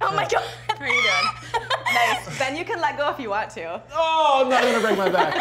Oh my god. How are you doing? nice. Ben, you can let go if you want to. Oh, I'm not gonna break my back.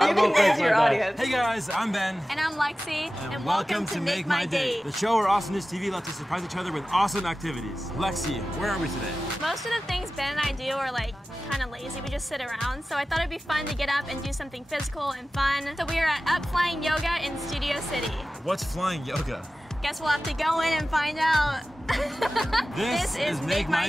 I You will can break dance to my your back. audience. Hey guys, I'm Ben. And I'm Lexi. And, welcome, to Make My Date, the show where Awesomeness TV lets us surprise each other with awesome activities. Lexi, where are we today? Most of the things Ben and I do are like kind of lazy. We just sit around. So I thought it'd be fun to get up and do something physical and fun. So we are at Up Flying Yoga in Studio City. What's flying yoga? Guess we'll have to go in and find out. This, is Make My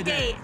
Date.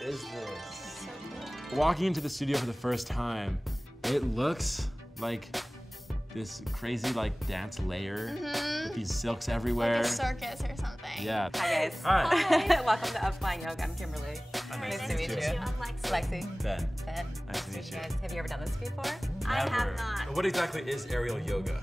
Is this? Walking into the studio for the first time, it looks like this crazy like dance layer mm-hmm. with these silks everywhere. A circus or something. yeah. Hi, guys. Hi. Welcome to Up Flying Yoga. I'm Kimberly. Nice to meet you. I'm Lexi. Lexi. Ben. Ben. Nice to meet you. Guys, have you ever done this before? I have Never. not. What exactly is aerial yoga?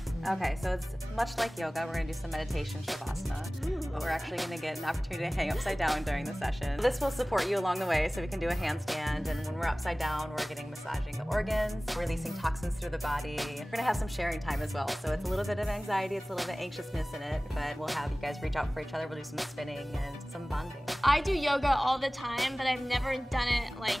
Okay, so it's much like yoga. We're gonna do some meditation shavasana, but we're actually gonna get an opportunity to hang upside down during the session. This will support you along the way, so we can do a handstand, and when we're upside down, we're getting massaging the organs, releasing toxins through the body. We're gonna have some sharing time as well, so it's a little bit of anxiety, it's a little bit anxiousness in it, but we'll have you guys reach out for each other. We'll do some spinning and some bonding. I do yoga all the time, but I've never done it like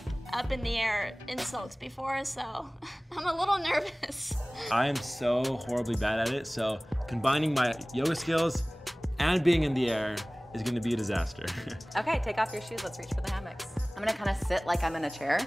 up in the air in silks before, so I'm a little nervous. I am so horribly bad at it, so combining my yoga skills and being in the air is gonna be a disaster. Okay, take off your shoes. Let's reach for the hammocks. I'm gonna kind of sit like I'm in a chair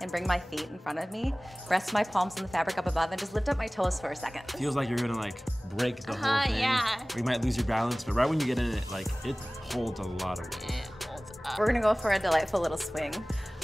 and bring my feet in front of me, rest my palms on the fabric up above, and just lift up my toes for a second. Feels like you're gonna like break the Uh-huh, whole thing. yeah. Or you might lose your balance, but right when you get in it, like it holds a lot of weight. It holds up. We're gonna go for a delightful little swing.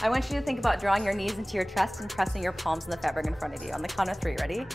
I want you to think about drawing your knees into your chest and pressing your palms in the fabric in front of you. On the count of three, ready?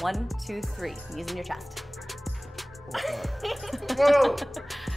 One, two, three. Knees in your chest. Whoa!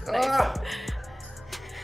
Nice. Ah.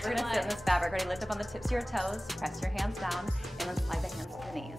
We're gonna sit in this fabric. Ready? Lift up on the tips of your toes, press your hands down, and then slide the hands to the knees.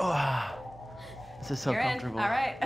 Oh, This is so You're in. comfortable. All right.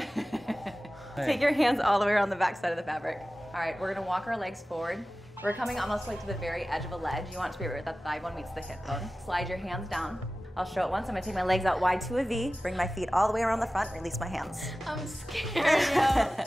Take your hands all the way around the back side of the fabric. All right, we're gonna walk our legs forward. We're coming almost like to the very edge of a ledge. You want to be where that thigh bone meets the hip bone. Slide your hands down. I'll show it once. I'm gonna take my legs out wide to a V, bring my feet all the way around the front, release my hands. I'm scared,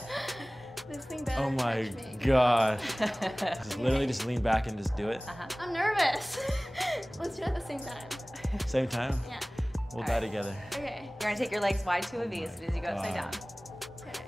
this thing better Oh my catch me. gosh. just literally just lean back and just do it. Uh-huh. I'm nervous. Let's do it at the same time. Same time. Yeah. We'll die together. Okay. You're gonna take your legs wide to a V as soon as you go upside Wow. down. Okay.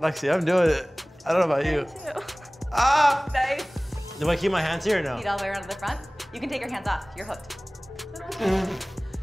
Lexi, I'm doing it. I don't know about you. Two. Ah! Nice. Do I keep my hands here or no? Feet all the way around to the front. You can take your hands off. You're hooked.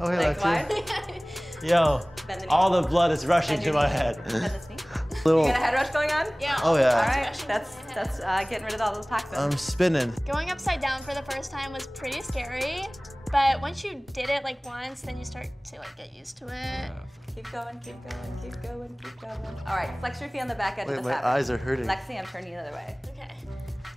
Oh, hey, Legs Lexi. wide. Yo, Bend the all the blood is rushing to my knee. head. Bend this knee. Little, You got a head rush going on? Yeah. Oh, yeah. All That's that's in my head. that's uh, getting rid of all those toxins. I'm spinning. Going upside down for the first time was pretty scary, but once you did it like once, then you start to like get used to it. Keep going, keep going, keep going, keep going. All right, flex your feet on the back edge Wait, of the my fabric. eyes are hurting. Lexi, I'm turning the other way. Okay.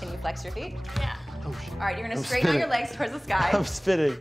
Can you flex your feet? Yeah. Oh, All right, you're gonna I'm straighten out your legs towards the sky. I'm spinning.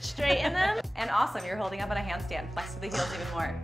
Straighten them. and awesome, you're holding up on a handstand. Flex to the heels even more.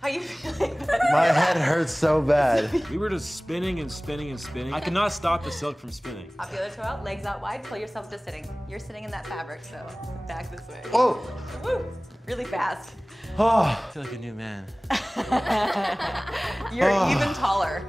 How you feeling? My head hurts so bad. We were just spinning and spinning and spinning. I could not stop the silk from spinning. Pop the other toe out, legs out wide, pull yourself to sitting. You're sitting in that fabric, so back this way. Whoa! Woo! Really fast. Oh, I feel like a new man. You're Oh. even taller.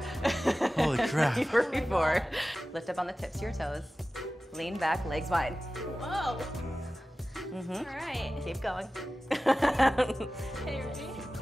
Holy crap. than you were before. Lift up on the tips of your toes. Lean back, legs wide. Whoa. Mm -hmm. All right. Keep going. Okay, you ready?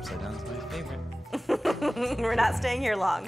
Upside down is my favorite. We're not staying here long.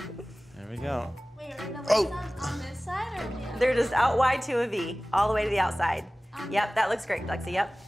There we go. Wait, are the Oh. on, on this side or the? They're just out wide to a V, all the way to the outside. Um. Yep, that looks great, Lexi. Yep.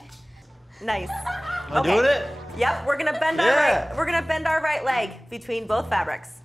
Nice. Am I doing it? Yep, we're gonna bend our Yeah. right. We're gonna bend our right leg between both fabrics.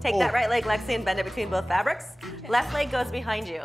Take that Oh. right leg, Lexi, and bend it between both fabrics. Left leg goes behind you.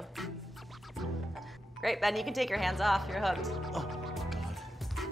Great, Ben. You can take your hands off. You're hooked. Oh, God.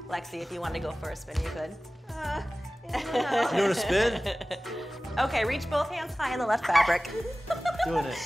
Lexi, if you want to go for a spin, you could. Uh, You doing a spin? Okay, reach both hands high in the left fabric. doing it.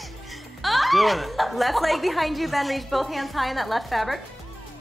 Doing it. left leg behind you, Ben. Reach both hands high in that left fabric.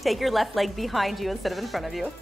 Take your left leg behind you instead of in front of you.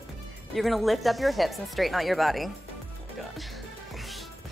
You're gonna lift up your hips and straighten out your body. Oh my God.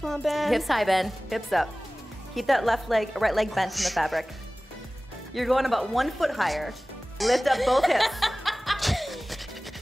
Come on, Ben. Hips high, Ben. Hips up. Keep that left leg, right leg bent in the fabric. You're going about one foot higher. Lift up both hips.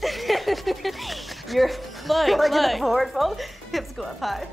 You're Look, like in a look. forward fold. Hips go up high.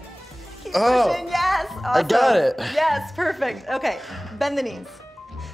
Keep Oh. pushing. Yes. I got it. Yes. Perfect. Okay. Bend the knees.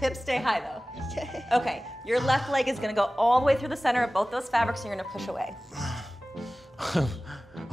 Hips stay high though. Okay. Okay. Your left leg is gonna go all the way through the center of both those fabrics, and you're gonna push away.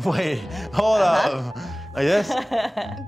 Wait, hold uh-huh. up. Like this?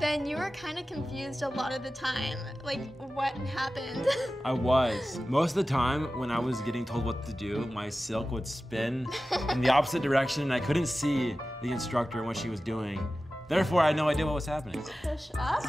Ben, you were kind of confused a lot of the time. Like, what happened? I was. Most of the time, when I was getting told what to do, my silk would spin in the opposite direction, and I couldn't see the instructor and what she was doing. Therefore, I had no idea what was happening. Push up.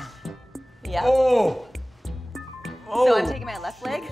Yeah. Oh! Oh. So I'm oh. taking my left leg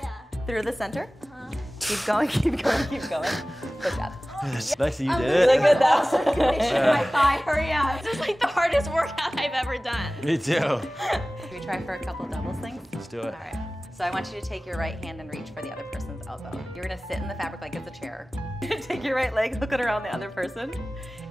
through the center. Uh-huh. Keep going. Keep going. Keep going. Good job. Lexi, you did Really it? good though. my thigh, hurry up. This is like the hardest workout I've ever done. Me too. Should we try for a couple doubles things? Let's do it. All right. So I want you to take your right hand and reach for the other person's elbow. You're gonna sit in the fabric like it's a chair. take your right leg, hook it around the other person,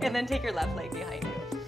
and then take your left leg behind you.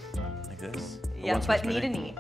Like this? Yep, but knee to knee.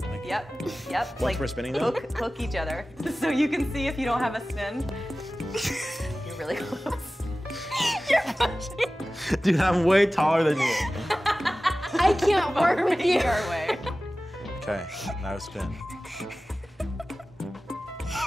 Like- Yep, yep. Once we're spinning though? Hook, hook each other. So you can see if you don't have a spin. You're really close. You're pushing. Dude, I'm way taller than you. I can't work We're with you. our way. Okay, now spin.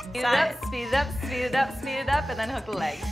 Speed it up, speed it up, speed it up, speed it up, and then hook the leg.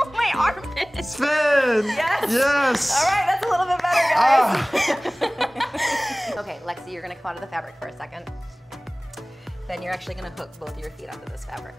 Oh, my armpit. Spin! Yes! Yes! All right, that's a little bit better, guys. Ah. okay, Lexi, you're gonna come out of the fabric for a second. Then you're actually gonna hook both of your feet onto this fabric.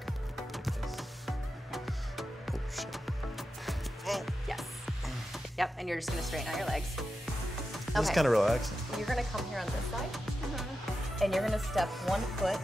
Yep, and you're just gonna straighten out your legs. This is kind of relaxing. You're gonna come here on this side, mm-hmm. and you're gonna step one foot.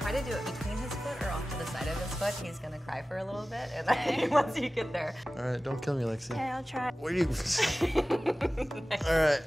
Try to do it between his foot or off to the side of his foot. He's gonna cry for a little bit, and then once you get there, All right, don't kill me, Lexi. Okay, I'll try. Where do you? All right.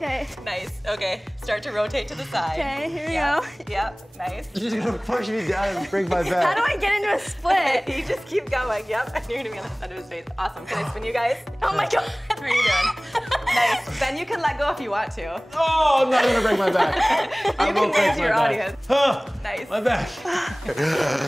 Okay. nice. Okay, start to rotate to the side. Okay, here we Yep, go. Yep, nice. You're just gonna push me down and break my back. How do I get into a split? you just keep going. Yep, and you're gonna be on the side of his face. Awesome. Can I spin you guys? Oh my god. How are you doing? nice. Then you can let go if you want to. Oh, I'm not gonna break my back. I You will can break wave to my your back. audience. Ah, Nice. my back.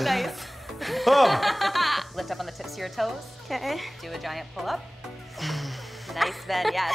Nice. Oh. Lift up on the tips of your toes. Okay. Do a giant pull up. Nice, Ben. Yes.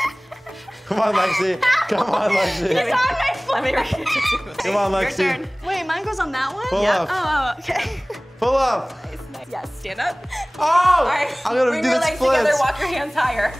Come on, Lexi. Come on, Lexi. It's on my foot. Let me read it. Come on, Your Lexi. turn. Wait, mine goes on that one? Pull Yeah. up. Oh, oh, okay. Pull up. Nice, nice. Yes. Stand up. Oh! All right. I'm gonna Bring do your the legs together. Walk your hands higher.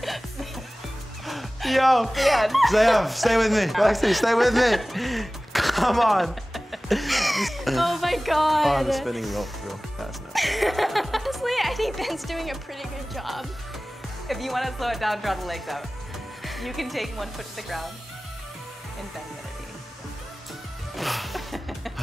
Yo. Stand. Stay up. Stay with me. Lexi, stay with me. Come on. Oh my Oh, god. I'm spinning real, real fast now. Honestly, I think Ben's doing a pretty good job. If you want to slow it down, draw the legs out. You can take one foot to the ground and bend the other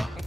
knee.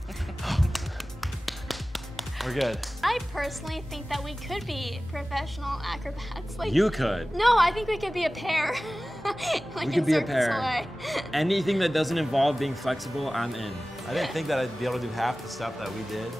We're good. I personally think that we could be professional acrobats. Like You could. No, I think we could be a pair. like We could be a pair. Anything that doesn't involve being flexible, I'm in. I didn't think that I'd be able to do half the stuff that we did.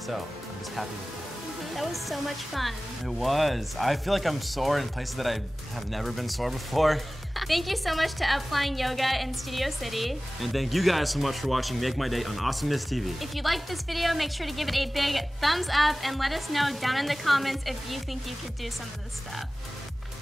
So, Happy with mm-hmm. That was so much fun. it. Was. I feel like I'm sore in places that I have never been sore before. Thank you so much to Up Flying Yoga in Studio City. And thank you guys so much for watching Make My Date on Awesomeness TV. If you liked this video, make sure to give it a big thumbs up and let us know down in the comments if you think you could do some of this stuff.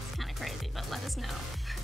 It's kind of crazy, but let us know.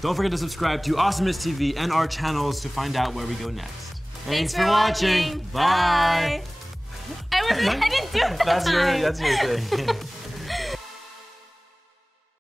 Don't forget to subscribe to Awesomeness TV and our channels to find out where we go next. Thanks, for, watching. Bye. I wasn't. I didn't do it that That's your, that's your thing.